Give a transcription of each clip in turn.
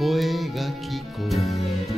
声が聞こえる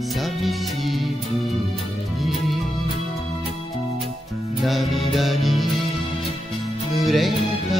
寂しい胸に涙に濡れた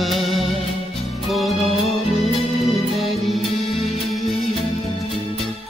この胸に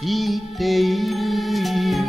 言っているいる。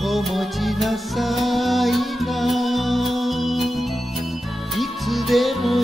お持ちなさいな。いつでも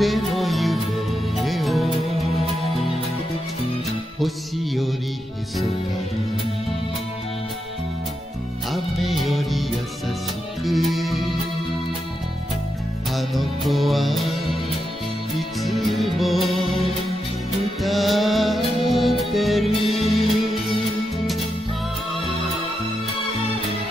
でも夢を星よりひそかに雨より優しくあの子は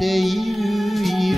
ているいる。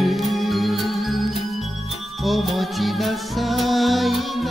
お持ちなさいな。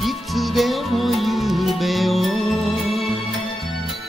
いつでも夢を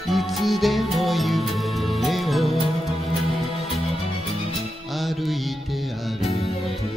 いつでも夢を。歩いて歩いて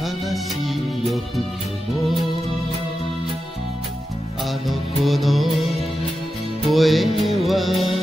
悲しい夜更けもあの子の声は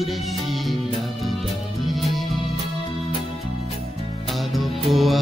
嬉しい涙に。あの子は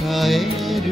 帰る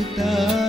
歌